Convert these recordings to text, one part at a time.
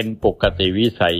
เป็นปกติวิสัย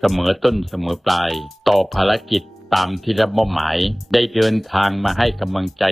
เสมอต้นเสมอปลาย ต่อภารกิจตามที่รับมอบหมาย ได้เดินทางมาให้กำลังใจ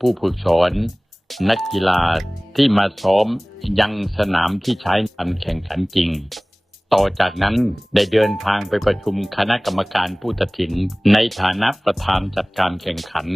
ผู้ฝึกสอน นักกีฬาที่มาซ้อมยังสนามที่ใช้การแข่งขันจริง ต่อจากนั้นได้เดินทางไปประชุมคณะกรรมการผู้ตัดสิน ในฐานะประธานจัดการแข่งขัน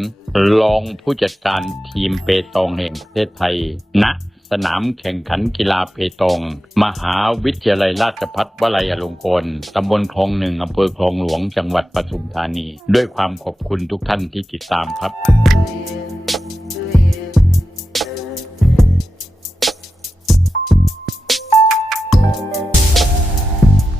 รองผู้จัดการทีมเปตองแห่งประเทศไทยณ สนามแข่งขันกีฬาเปตอง มหาวิทยาลัยราชภัฏวลัยอลงกรณ์ตำบลคลองหนึ่งอำเภอคลองหลวงจังหวัดปทุมธานี ด้วยความขอบคุณทุกท่านที่ติดตามครับ